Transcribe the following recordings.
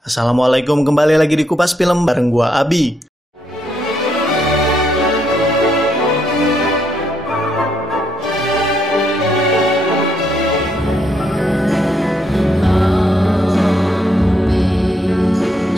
Assalamualaikum kembali lagi di Kupas Film bareng gua Abi.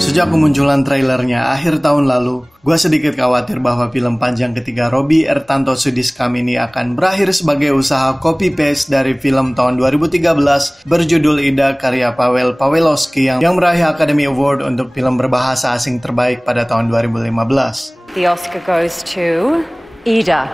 Sejak kemunculan trailernya akhir tahun lalu, gue sedikit khawatir bahwa film panjang ketiga Robi Ertanto Sudiskam ini akan berakhir sebagai usaha copy-paste dari film tahun 2013 berjudul Ida karya Pavel Pawelowski yang, yang meraih Academy Award untuk film berbahasa asing terbaik pada tahun 2015. The Oscar goes to Ida.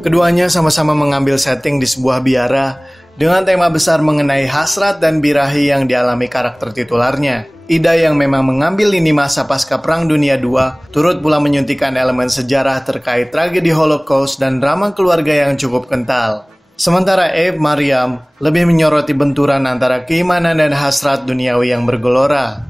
Keduanya sama-sama mengambil setting di sebuah biara dengan tema besar mengenai hasrat dan birahi yang dialami karakter titularnya. Ida yang memang mengambil lini masa pasca Perang Dunia II, turut pula menyuntikkan elemen sejarah terkait tragedi Holocaust dan drama keluarga yang cukup kental. Sementara Abe Mariam lebih menyoroti benturan antara keimanan dan hasrat duniawi yang bergelora.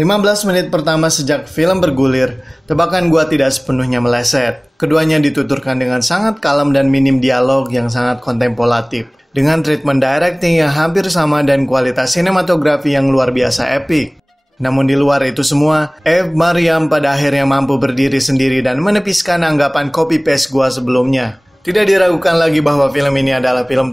15 menit pertama sejak film bergulir, tebakan gua tidak sepenuhnya meleset. Keduanya dituturkan dengan sangat kalem dan minim dialog yang sangat kontemplatif. Dengan treatment directing yang hampir sama dan kualitas sinematografi yang luar biasa epic. Namun di luar itu semua, Eve Mariam pada akhirnya mampu berdiri sendiri dan menepiskan anggapan copy-paste gua sebelumnya. Tidak diragukan lagi bahwa film ini adalah film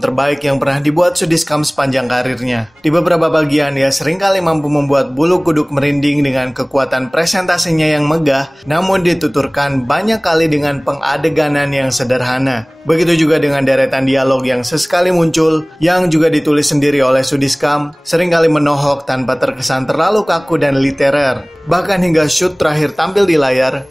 terbaik yang pernah dibuat Sudiskam sepanjang karirnya. Di beberapa bagian, ia sering kali mampu membuat bulu kuduk merinding dengan kekuatan presentasinya yang megah, namun dituturkan banyak kali dengan pengadeganan yang sederhana. Begitu juga dengan deretan dialog yang sesekali muncul, yang juga ditulis sendiri oleh Sudiskam, sering kali menohok tanpa terkesan terlalu kaku dan literer. Bahkan hingga shoot terakhir tampil di layar,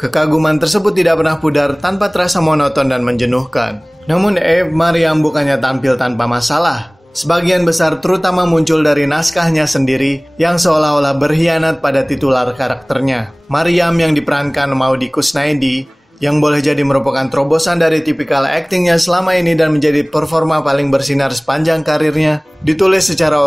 kekaguman tersebut tidak pernah pudar tanpa terasa monoton dan menjenuhkan. Namun Eve Mariam bukannya tampil tanpa masalah. Sebagian besar terutama muncul dari naskahnya sendiri yang seolah-olah berkhianat pada titular karakternya. Mariam yang diperankan Maudi Kusnaidi yang boleh jadi merupakan terobosan dari tipikal aktingnya selama ini dan menjadi performa paling bersinar sepanjang karirnya, ditulis secara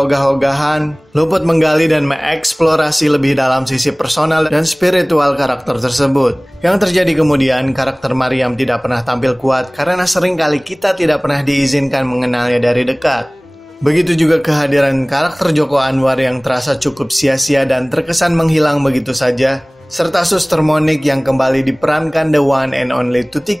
ogah-ogahan, luput menggali dan mengeksplorasi lebih dalam sisi personal dan spiritual karakter tersebut. Yang terjadi kemudian, karakter Mariam tidak pernah tampil kuat karena sering kali kita tidak pernah diizinkan mengenalnya dari dekat. Begitu juga kehadiran karakter Joko Anwar yang terasa cukup sia-sia dan terkesan menghilang begitu saja serta suster Monik yang kembali diperankan the one and only Tuti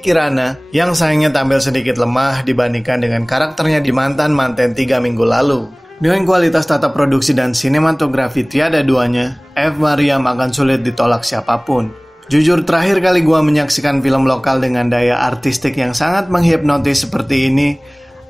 Kirana yang sayangnya tampil sedikit lemah dibandingkan dengan karakternya di mantan-mantan tiga minggu lalu. Dengan kualitas tata produksi dan sinematografi tiada duanya, F. Mariam akan sulit ditolak siapa pun. Jujur terakhir kali gua menyaksikan film lokal dengan daya artistik yang sangat menghipnotis seperti ini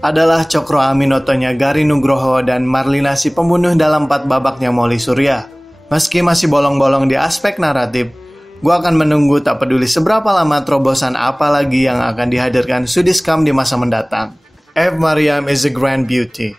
adalah Cokro Aminotonya Gari Nugroho dan Marlina si pembunuh dalam empat babaknya Molly Surya. Meski masih bolong-bolong di aspek naratif, gue akan menunggu tak peduli seberapa lama terobosan apa lagi yang akan dihadirkan Sudiskam di masa mendatang. F. Mariam is a grand beauty.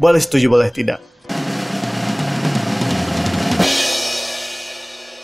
Boleh setuju, boleh tidak.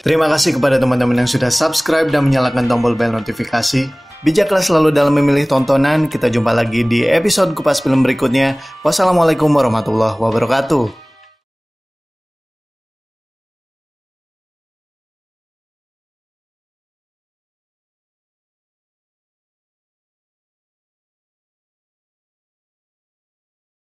Terima kasih kepada teman-teman yang sudah subscribe dan menyalakan tombol bel notifikasi. Bijaklah selalu dalam memilih tontonan. Kita jumpa lagi di episode Kupas Film berikutnya. Wassalamualaikum warahmatullahi wabarakatuh.